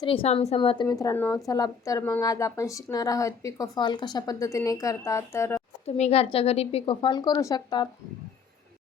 श्री स्वामी समर्थ मित्रांनो चला तर मग आज आपण शिकणार आहोत पिको फॉल कशा पद्धतीने करतात. तर तुम्ही घरच्या घरी पिको फॉल करू शकतात.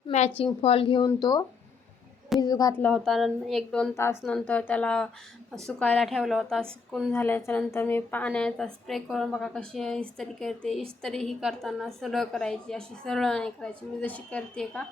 मॅचिंग फॉल घेऊन तो भिजू घातला होता एक दोन तास नंतर त्याला सुकायला ठेवला होता. सुकून झाल्याच्यानंतर मी पाण्याचा स्प्रे करून बघा कशी इस्त्री करते. इस्त्री ही करताना सरळ करायची अशी सरळ नाही करायची. मी जशी करते का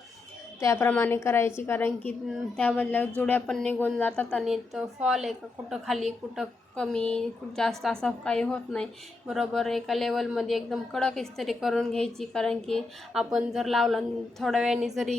त्याप्रमाणे करायची कारण की त्यामधल्या जुड्या पण निघून जातात आणि तो फॉल एक कुठं खाली कुठं कमी कुठं जास्त असं काही होत नाही. बरोबर एका लेवलमध्ये एकदम कडक इस्त्री करून घ्यायची कारण की आपण जर लावला थोड्या वेळाने जरी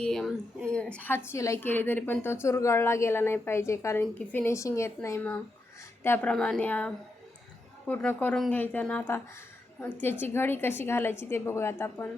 हात शिलाई केली तरी पण तो चुरगळला गेला नाही पाहिजे कारण की फिनिशिंग येत नाही मग. त्याप्रमाणे पूर्ण करून घ्यायचं. ना आता त्याची घडी कशी घालायची ते बघूयात आपण.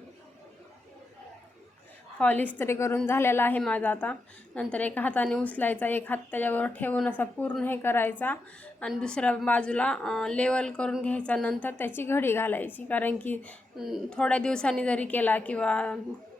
हॉल इस्त्री करून झालेला आहे माझा आता. नंतर एका हाताने उचलायचा एक हात त्याच्यावर ठेवून असा पूर्ण हे करायचा आणि दुसऱ्या बाजूला लेवल करून घ्यायचा. नंतर त्याची घडी घालायची. कारण की थोड्या दिवसांनी जरी केला किंवा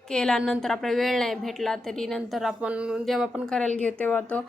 केल्यानंतर आपला वेळ नाही भेटला तरी नंतर आपण जेव्हा पण करायला घेऊ तेव्हा तो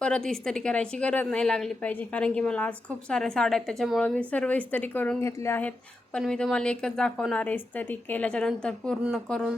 परत इस्त्री करायची गरज नाही लागली पाहिजे. कारण की मला आज खूप साऱ्या साड्या आहेत त्याच्यामुळं मी सर्व इस्त्री करून घेतल्या आहेत. पण मी तुम्हाला एकच दाखवणार आहे इस्त्री केल्याच्यानंतर पूर्ण करून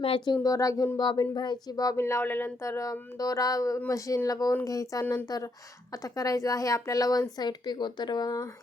मॅचिंग दोरा घेऊन बॉबिन भरायची. बॉबिन लावल्यानंतर दोरा मशीनला वळून घ्यायचा नंतर आता करायचं आहे आपल्याला वन साईड पिको तर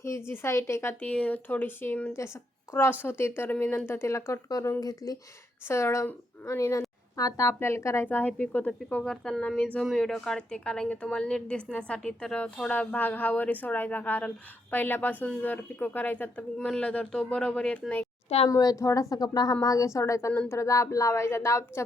ही जी साईट आहे का ती थोडीशी म्हणजे असं क्रॉस होते तर मी नंतर तिला कट करून घेतली सरळ आणि नंतर आता आपल्याला करायचं आहे पिको तर पिको करताना मी झूम व्हिडिओ काढते कारण की तुम्हाला नीट दिसण्यासाठी तर थोडा भाग हा वरी सोडायचा कारण पहिल्यापासून जर पिको करायचा तर म्हणलं तर तो बरोबर येत नाही. त्यामुळे थोडासा कपडा हा मागे सोडायचा नंतर दाब लावायचा. दाबच्या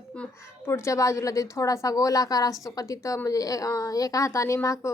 पुढच्या बाजूला ते थोडासा गोलाकार असतो का तिथं म्हणजे एका हाताने माग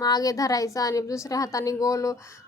मागे धरायचा आणि दुसऱ्या हाताने गोल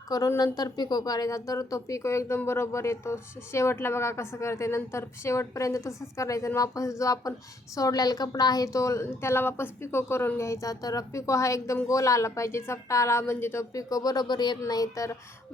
करून नंतर पिको करायचा तर तो पिको एकदम बरोबर येतो. शेवटला बघा कसं करते. नंतर शेवटपर्यंत तसंच करायचं आणि वापस जो आपण सोडलेला कपडा आहे तो त्याला वापस पिको करून घ्यायचा. तर पिको हा एकदम गोल आला पाहिजे. चपटा आला म्हणजे तो पिको बरोबर येत नाही. तर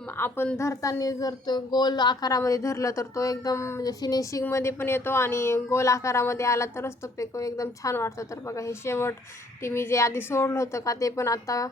आपण धरताना जर तो गोल आकारामध्ये धरलं तर तो एकदम म्हणजे फिनिशिंगमध्ये पण येतो आणि गोल आकारामध्ये आला तरच तो पिको एकदम छान वाटतो तर बघा हे शेवट ते मी जे आधी सोडलं होतं का ते पण आता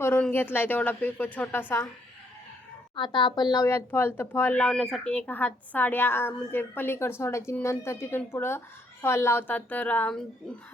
करून घेतला आहे तेवढा पिको छोटासा. आता आपण लावूयात फॉल. तर फॉल लावण्यासाठी एक हात साड्या म्हणजे पलीकड सोडायची. नंतर तिथून पुढं फॉल लावतात. तर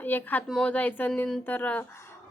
एक हात मोजायचं नंतर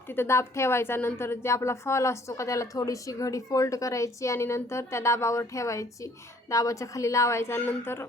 तिथं दाब ठेवायचा. नंतर जे आपला फॉल असतो का त्याला थोडीशी घडी फोल्ड करायची आणि नंतर त्या दाबावर ठेवायची. दाबाच्या खाली लावायचा. नंतर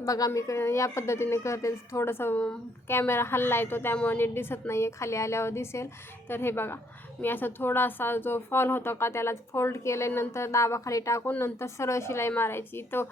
बघा मी या पद्धतीने करते. थोडंसं कॅमेरा हल्ला येतो त्यामुळे नीट दिसत नाही आहे खाली आल्यावर दिसेल. तर हे बघा. मी असं थोडासा जो फॉल होता का त्याला फोल्ड केल्यानंतर दाबाखाली टाकून नंतर सरळ शिलाई मारायची. तो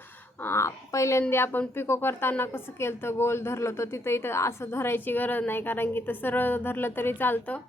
पहिल्यांदा आपण पिको करताना कसं केलं तर गोल धरलं तर तिथं इथं असं धरायची गरज नाही कारण की तर सरळ धरलं तरी चालतं.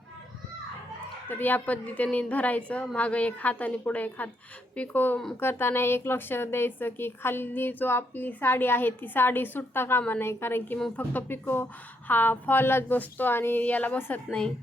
तर या पद्धतीने धरायचं मागं एक हात आणि पुढे एक हात. पिको करताना एक लक्ष द्यायचं की खाली जो आपली साडी आहे ती साडी सुटता कामा नाही कारण की मग फक्त पिको हा फॉलच बसतो आणि याला बसत नाही.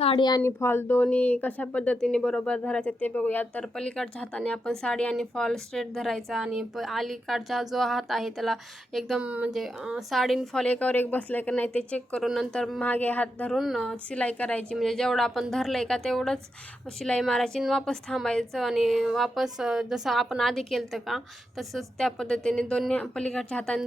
साडी आणि फॉल दोन्ही कशा पद्धतीने बरोबर धरायचे ते बघूया. तर पलीकडच्या हाताने आपण साडी आणि फॉल स्ट्रेट धरायचा आणि प अलीकडचा जो हात आहे त्याला एकदम म्हणजे साडी फॉल एकावर एक बसलं का नाही ते चेक करून नंतर मागे हात धरून शिलाई करायची. म्हणजे जेवढं आपण धरलं आहे का तेवढंच शिलाई मारायची आणि वापस थांबायचं आणि वापस जसं आपण आधी केलं का तसंच त्या पद्धतीने दोन्ही पलीकडच्या हाताने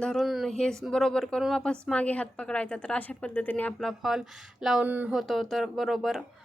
धरून हे बरोबर करून वापस मागे हात पकडायचा. तर अशा पद्धतीने आपला फॉल लावून होतो. तर बरोबर बरोबर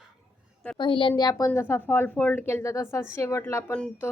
तर पहिल्यांदा आपण जसा फॉल फोल्ड केला तर तसाच शेवटला पण तो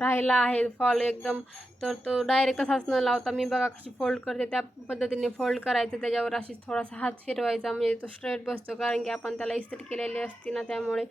राहिला आहे. फॉल एकदम तर तो डायरेक्ट तसाच न लावता मी बघा कशी फोल्ड करते. त्या पद्धतीने फोल्ड करायचं. त्याच्यावर अशी थोडासा हात फिरवायचा. म्हणजे तो स्ट्रेट बसतो. कारण की आपण त्याला इस्त्री केलेली असते ना त्यामुळे.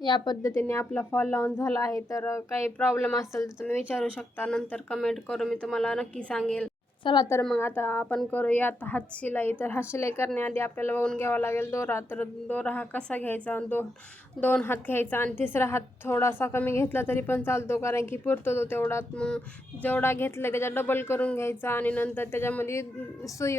या पद्धतीने आपला फॉल लावून झाला आहे. तर काही प्रॉब्लेम असेल तर तुम्ही विचारू शकता. नंतर कमेंट करून मी तुम्हाला नक्की सांगेल. चला तर मग आता आपण करूयात हात शिलाई. तर हात शिलाई करण्याआधी आपल्याला वाहून घ्यावा लागेल दोरा. तर दोरा हा कसा घ्यायचा? दोन दोन हात घ्यायचा आणि तिसरा हात थोडासा कमी घेतला तरी पण चालतो कारण की पुरतो तो तेवढा. मग जेवढा घेतला त्याच्या डबल करून घ्यायचा आणि नंतर त्याच्यामध्ये सुई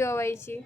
वावायची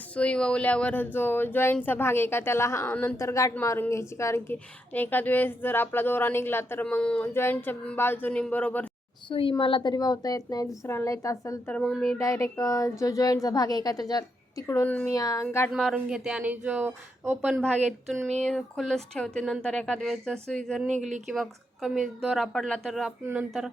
सुई ववल्यावर जो जॉईंटचा भाग आहे का त्याला हा नंतर गाठ मारून घ्यायची कारण की एखाद वेळेस जर आपला दोरा निघाला तर मग जॉईंटच्या बाजूने बरोबर सुई मला तरी वावता येत नाही दुसऱ्यांना येत असेल तर मग मी डायरेक्ट जो जॉईंटचा भाग आहे का त्याच्यात तिकडून मी गाठ मारून घेते आणि जो ओपन भाग आहे तिथून मी खुलंच ठेवते. नंतर एखाद वेळेस जर सुई जर निघली किंवा कमी दोरा पडला तर आपण नंतर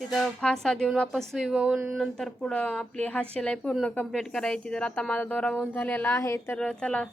तिथं फासा देऊन वापस सुई वाहून नंतर पुढं आपली हात शिलाई पूर्ण कंप्लीट करायची. जर आता माझा दोरा वाहून झालेला आहे तर चला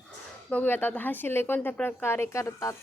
बघूयात आता हात शिलाई कोणत्या प्रकारे करतात.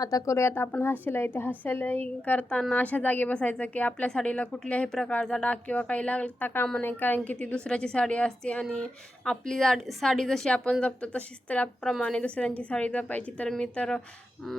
आता करूयात आपण हात शिलाई ते हात शिलाई करताना अशा जागी बसायचं की आपल्या साडीला कुठल्याही प्रकारचा डाग किंवा काही लागता कामा नाही कारण की ती दुसऱ्याची साडी असते आणि आपली साडी साडी जशी आपण जपतो तशीच त्याप्रमाणे दुसऱ्यांची साडी जपायची. तर मी तर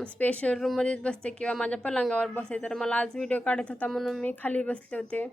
स्पेशल रूममध्येच बसते किंवा माझ्या पलंगावर बसते. तर मला आज व्हिडिओ काढत होता म्हणून मी खाली बसले होते.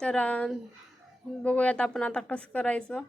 तर बघूयात आपण आता कसं करायचं.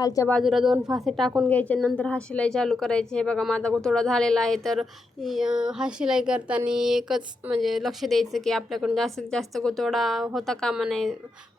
खालच्या बाजूला दोन फासे टाकून घ्यायचे नंतर हा शिलाई चालू करायची. हे बघा माझा थोडा झालेला आहे. तर हा शिलाई करताना एकच म्हणजे लक्ष द्यायचं की आपल्याकडून जास्तीत जास्त गोतोडा होता कामा नाही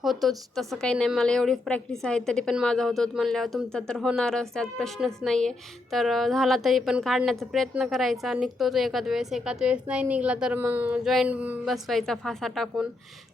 होतोच तसं काही नाही. मला एवढी प्रॅक्टिस आहे तरी पण माझा होतो. म्हणल्यावर तुमचा तर होणारच त्यात प्रश्नच नाही आहे तर झाला तरी पण काढण्याचा प्रयत्न करायचा. निघतोच एकाच वेळेस. एकाच वेळेस नाही निघला तर मग जॉईंट बसवायचा फासा टाकून.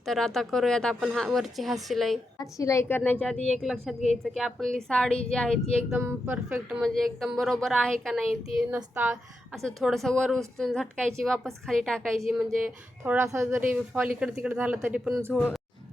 तर आता करूयात आपण हा वरची हात शिलाई. हात शिलाई करण्याच्या आधी एक लक्षात घ्यायचं की आपली साडी जी आहे ती एकदम परफेक्ट म्हणजे एकदम बरोबर आहे का नाही? ती नसता असं थोडंसं वर उचलून झटकायची वापस खाली टाकायची म्हणजे थोडासा जरी फॉल इकडं तिकडं झालं तरी पण झो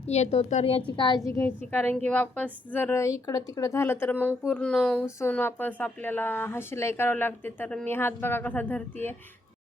येतो. तर याची काळजी घ्यायची कारण की वापस जर इकडं तिकडं झालं तर मग पूर्ण उसून वापस आपल्याला हा शिलाई करावं लागते. तर मी हात बघा कसा धरते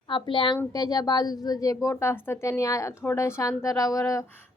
आपल्या अंगठ्याच्या बाजूचं जे बोट असतं त्याने आ- थोड्याशा अंतरावर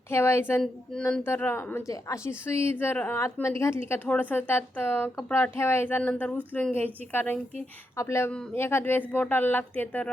ठेवायचं नंतर म्हणजे अशी सुई जर आतमध्ये घातली का थोडंसं त्यात कपडा ठेवायचा नंतर उचलून घ्यायची. कारण की आपल्या एखाद वेळेस बोटाला लागते तर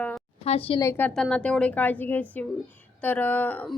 हात शिलाई करताना तेवढी काळजी घ्यायची. तर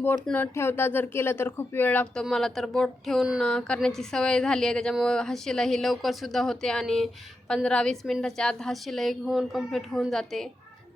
बोट न ठेवता जर केलं तर खूप वेळ लागतो. मला तर बोट ठेवून करण्याची सवय झाली आहे. त्याच्यामुळं हात शिलाई ही लवकरसुद्धा होते आणि पंधरा वीस मिनटाच्या आत हात शिलाई होऊन कंप्लीट होऊन जाते.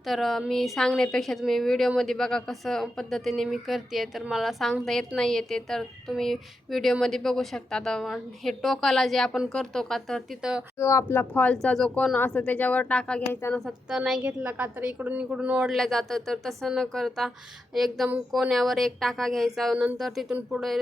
तर मी सांगण्यापेक्षा तुम्ही व्हिडिओमध्ये बघा कसं पद्धतीने मी करते आहे. तर मला सांगता येत नाही येते तर तुम्ही व्हिडिओमध्ये बघू शकता. आता हे टोकाला जे आपण करतो का तर तिथं जो आपला फॉलचा जो कोण असतो त्याच्यावर टाका घ्यायचा नसतं तिथं नाही घेतला का तर इकडून इकडून ओढलं जातं. तर तसं न करता एकदम कोण्यावर एक टाका घ्यायचा. नंतर तिथून पुढे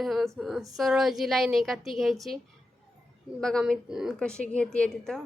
सरळ जी लाईन आहे का ती घ्यायची. बघा मी कशी घेते तिथं.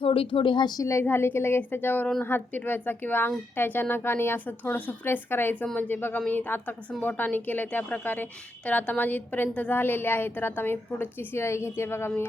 थोडी थोडी हा शिलाई झाली की लगेच त्याच्यावरून हात फिरवायचा किंवा अंगठ्याच्या नकाने असं थोडंसं प्रेस करायचं. म्हणजे बघा मी आता कसं बोटाने केलं आहे त्या प्रकारे. तर आता माझी इथपर्यंत झालेले आहे. तर आता मी पुढची शिलाई घेते. बघा मी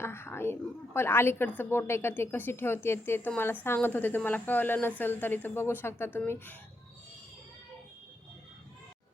पण अलीकडचं बोट आहे का ते कशी ठेवते ते तुम्हाला सांगत होते. तुम्हाला कळलं नसेल तरी तर बघू शकता तुम्ही.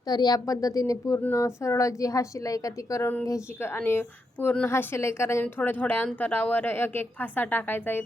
तर या पद्धतीने पूर्ण सरळ जी हाशीलाई शिलाई का ती करून घ्यायची क आणि पूर्ण हाशीलाई शिलाई करायची थोड्या थोड्या अंतरावर एक एक फासा टाकायचा आहे.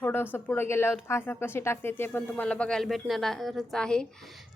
थोडंसं पुढं गेल्यावर फासा कसे टाकते ते पण तुम्हाला बघायला भेटणारच आहे.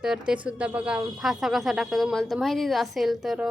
तर ते सुद्धा बघा फासा कसा टाकतो तुम्हाला तर माहितीच असेल तर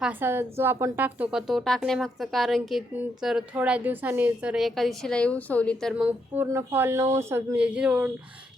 फासा जो आपण टाकतो का तो टाकण्यामागचं कारण की जर थोड्या दिवसांनी जर एखादी शिलाई उसवली तर मग पूर्ण फॉल न उसव म्हणजे जेव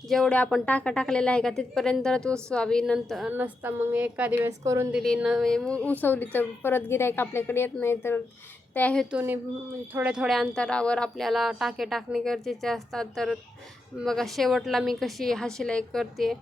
जेवढे आपण टाका टाकलेलं आहे का तिथपर्यंतच उसवावी नंतर नसता मग एखादी वेळेस करून दिली न उसवली तर परत गिरायक आपल्याकडे येत नाही. तर त्या हेतूने थोड्या थोड्या अंतरावर आपल्याला टाके टाकणे गरजेचे असतात. तर बघा शेवटला मी कशी हा शिलाई करते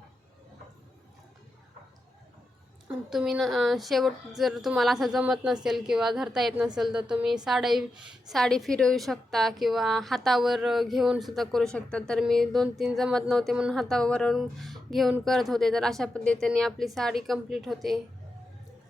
तुम्ही न शेवट जर तुम्हाला असं जमत नसेल किंवा धरता येत नसेल तर तुम्ही साडी साडी फिरवू शकता किंवा हातावर घेऊन सुद्धा करू शकता. तर मी दोन तीन जमत नव्हते म्हणून हातावरून घेऊन करत होते. तर अशा पद्धतीने आपली साडी कंप्लीट होते.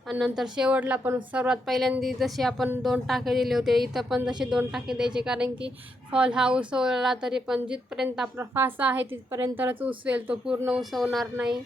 आणि नंतर शेवटला पण सर्वात पहिल्यांदी जसे आपण दोन टाके दिले होते इथं पण जसे दोन टाके द्यायचे. कारण की फॉल हा उसवला तरी पण जिथपर्यंत आपला फासा आहे तिथपर्यंतच उसवेल तो पूर्ण उसवणार नाही.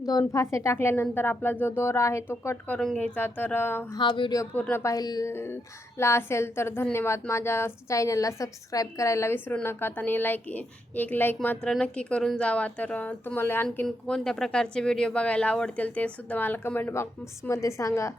दोन फासे टाकल्यानंतर आपला जो दोरा आहे तो कट करून घ्यायचा. तर हा व्हिडिओ पूर्ण पाहिला असेल तर धन्यवाद. माझ्या चॅनलला सबस्क्राईब करायला विसरू नका आणि लाईक एक लाईक मात्र नक्की करून जावा. तर तुम्हाला आणखीन कोणत्या प्रकारचे व्हिडिओ बघायला आवडतील ते सुद्धा मला कमेंट बॉक्समध्ये सांगा.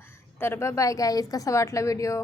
तर बाय बाय गाईज कसा वाटला व्हिडिओ?